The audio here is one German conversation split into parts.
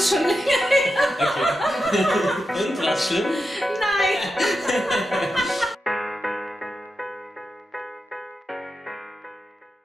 ist schon länger her. Okay. Und war's schlimm? Nein.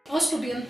Ausprobieren.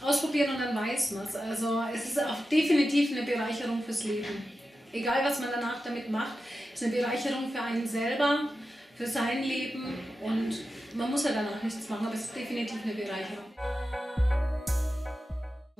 Ausprobieren und dann weiß man es. Also es ist auch definitiv eine Bereicherung fürs Leben. Egal was man danach damit macht, es ist eine Bereicherung für einen selber, für sein Leben und man muss ja danach nichts machen, aber es ist definitiv eine Bereicherung.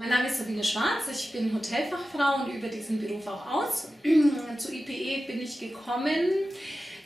Mein Name ist Sabine Schwarz, ich bin Hotelfachfrau und übe diesen Beruf auch aus. Zu IPE bin ich gekommen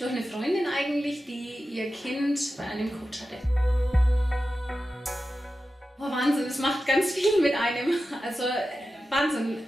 durch eine Freundin eigentlich, die ihr Kind bei einem Coach hatte. Oh, Wahnsinn, es macht ganz viel mit einem. Also Wahnsinn,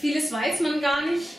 vieles weiß man gar nicht.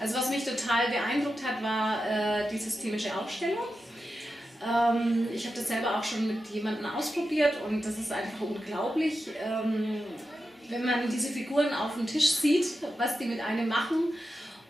Also was mich total beeindruckt hat, war äh, die systemische Aufstellung. Ähm, ich habe das selber auch schon mit jemandem ausprobiert und das ist einfach unglaublich. Wenn man diese Figuren auf dem Tisch sieht, was die mit einem machen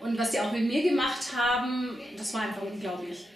und was die auch mit mir gemacht haben, das war einfach unglaublich.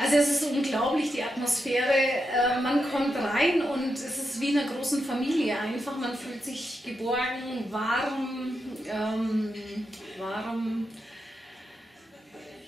Also es ist unglaublich, die Atmosphäre. Äh, man kommt rein und es ist wie in einer großen Familie einfach. Man fühlt sich geborgen, warm, ähm, warm.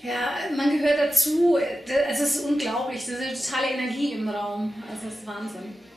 Ja, man gehört dazu. Es ist unglaublich. Es ist eine totale Energie im Raum. Also es ist Wahnsinn.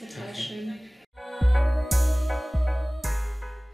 Total schön.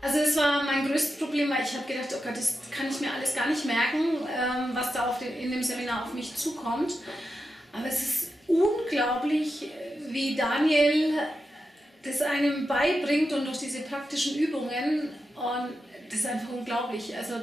Also es war mein größtes Problem, weil ich habe gedacht, oh Gott, das kann ich mir alles gar nicht merken, ähm, was da auf den, in dem Seminar auf mich zukommt. Aber es ist unglaublich, wie Daniel das einem beibringt und durch diese praktischen Übungen. Und das ist einfach unglaublich. Also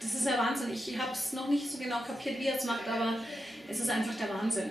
das ist der Wahnsinn. Ich habe es noch nicht so genau kapiert, wie er es macht, aber es ist einfach der Wahnsinn.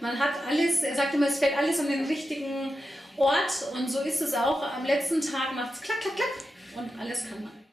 Man hat alles, er sagt immer, es fällt alles an den richtigen Ort und so ist es auch. Am letzten Tag macht es klack, klack, klack und alles kann man.